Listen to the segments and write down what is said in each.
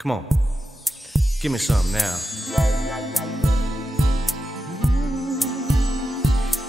Come on. Give me some now.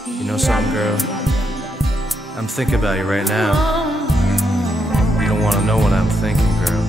You know something, girl? I'm thinking about you right now. You don't want to know what I'm thinking, girl.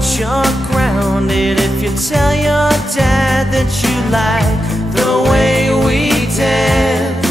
But you're grounded if you tell your dad that you like the way we dance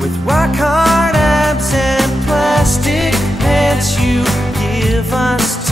with rock hard abs and plastic pants. You give us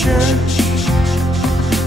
church,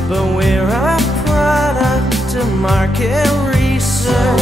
but we're a product of market research.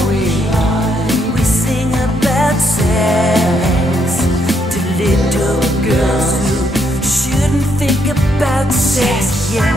We sing about sex to little girls who shouldn't think about sex yet.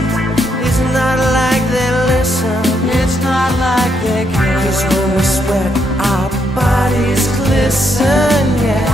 It's not like they listen, it's not like they care. Cause when we sweat, our bodies glisten, yeah.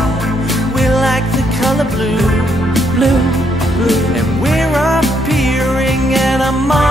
We like the color blue, blue, blue. And we're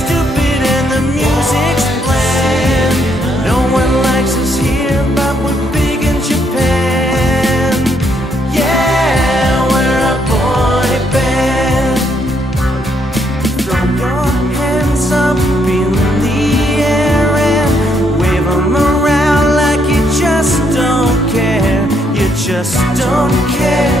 care.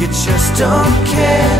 You just don't care.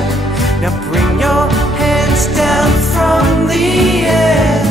Now bring your hands down from the air.